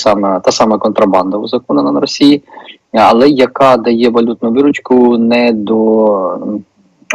саме та сама контрабанда узаконена на Росії, але яка дає валютну виручку не до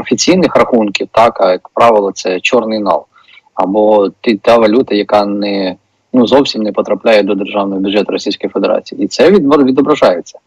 офіційних рахунків, так а як правило, це чорний нал або та валюта, яка не ну зовсім не потрапляє до державного бюджету Російської Федерації, і це відображається.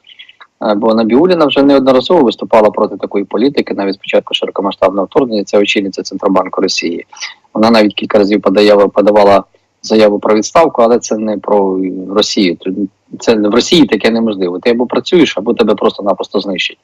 Бо Набіуліна вже неодноразово виступала проти такої політики, навіть спочатку широкомасштабного вторгнення. Це очільниця Центробанку Росії. Вона навіть кілька разів подавала заяву про відставку, але це не про Росію. Це в Росії таке неможливо. Ти або працюєш, або тебе просто-напросто знищать.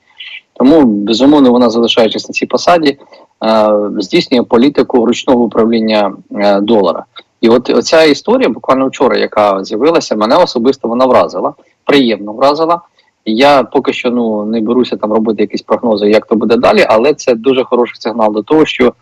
Тому безумовно вона залишаючись на цій посаді, е, здійснює політику ручного управління е, долара. І от оця історія, буквально вчора, яка з'явилася, мене особисто вона вразила, приємно вразила. Я поки що ну не беруся там робити якісь прогнози, як то буде далі, але це дуже хороший сигнал до того, що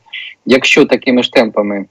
якщо такими ж темпами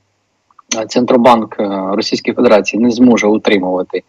Центробанк е, Російської Федерації не зможе утримувати